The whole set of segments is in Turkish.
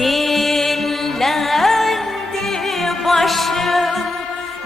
Dillendi başım.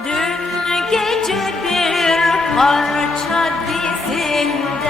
Dün gece bir parça dizinden.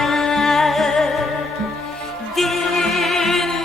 Dillendi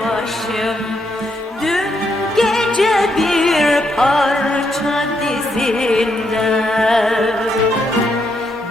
başım. Dün gece bir parça dizinden.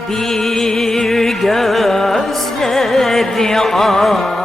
Bir gözleri ağır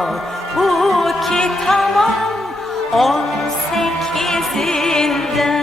on sekizinde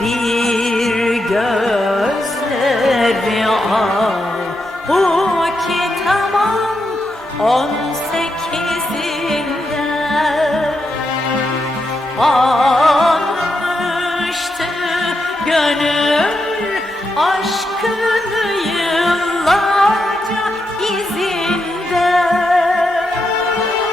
bir gözleri ahu ki tamam on sekizinde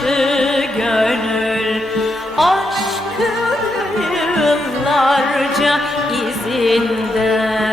Almıştı gönül. Aşkını yıllarca izinde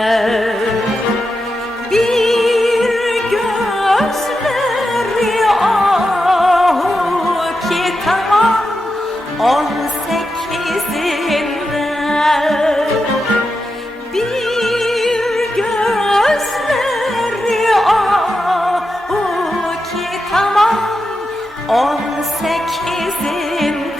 on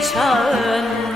sevgi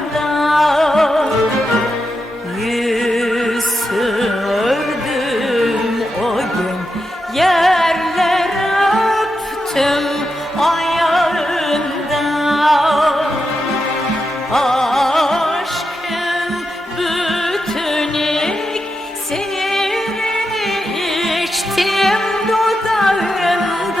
içtim dudağından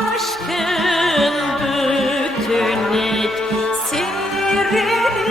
Aşkın bütün ilk sinirini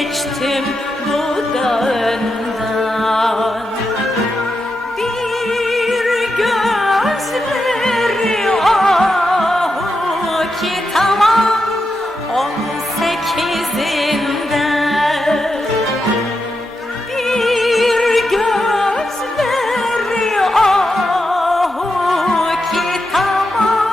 içtim.